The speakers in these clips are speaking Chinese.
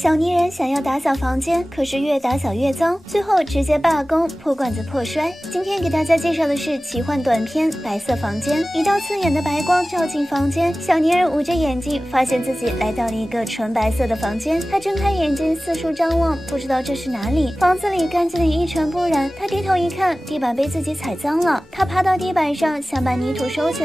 小泥人想要打扫房间，可是越打扫越脏，最后直接罢工，破罐子破摔。今天给大家介绍的是奇幻短片《白色房间》。一道刺眼的白光照进房间，小泥人捂着眼睛，发现自己来到了一个纯白色的房间。他睁开眼睛四处张望，不知道这是哪里。房子里干净的一尘不染。他低头一看，地板被自己踩脏了。他爬到地板上，想把泥土收起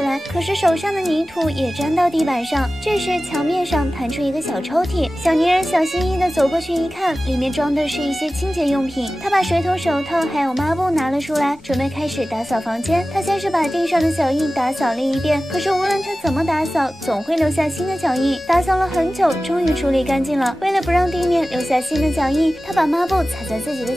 来，可是手上的泥土也沾到地板上。这时墙面上弹出一个小抽屉，小泥人小心。意的走过去一看，里面装的是一些清洁用品。他把水桶、手套还有抹布拿了出来，准备开始打扫房间。他先是把地上的脚印打扫了一遍，可是无论他怎么打扫，总会留下新的脚印。打扫了很久，终于处理干净了。为了不让地面留下新的脚印，他把抹布踩在自己的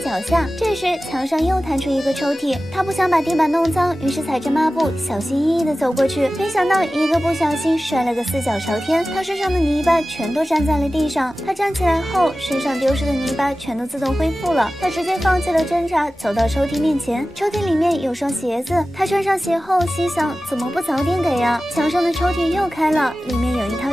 脚下。这时墙上又弹出一个抽屉，他不想把地板弄脏，于是踩着抹布小心翼翼地走过去。没想到一个不小心摔了个四脚朝天，他身上的泥巴全都粘在了地上。他站起来。后身上丢失的泥巴全都自动恢复了，他直接放弃了挣扎，走到抽屉面前。抽屉里面有双鞋子，他穿上鞋后心想，怎么不早点给呀？墙上的抽屉又开了，里面有一套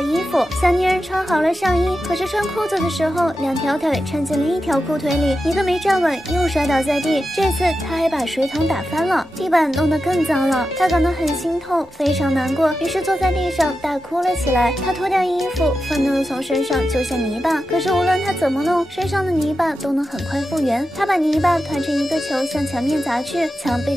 衣服。小泥人穿好了上衣，可是穿裤子的时候，两条腿穿进了一条裤腿里，一个没站稳，又摔倒在地。这次他还把水桶打翻了，地板弄得更脏了。他感到很心痛，非常难过，于是坐在地上大哭了起来。他脱掉衣服，愤怒的从身上揪下泥巴，可是。无论他怎么弄，身上的泥巴都能很快复原。他把泥巴团成一个球，向墙面砸去，墙被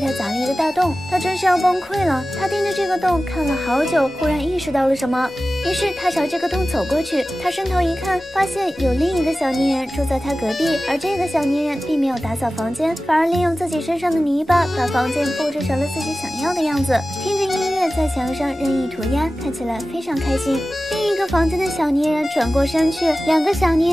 他砸了一个大洞。他真是要崩溃了。他盯着这个洞看了好久，忽然意识到了什么，于是他朝这个洞走过去。他伸头一看，发现有另一个小泥人住在他隔壁，而这个小泥人并没有打扫房间，反而利用自己身上的泥巴把房间布置成了自己想要的样子，听着音在墙上任意涂鸦，看起来非常开心。另一个房间的小泥人转过身去，两个小泥。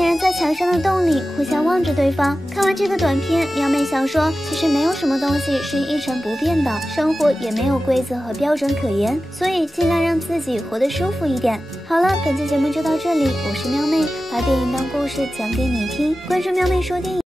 人在墙上的洞里互相望着对方。看完这个短片，喵妹想说，其实没有什么东西是一成不变的，生活也没有规则和标准可言，所以尽量让自己活得舒服一点。好了，本期节目就到这里，我是喵妹，把电影当故事讲给你听，关注喵妹说电影。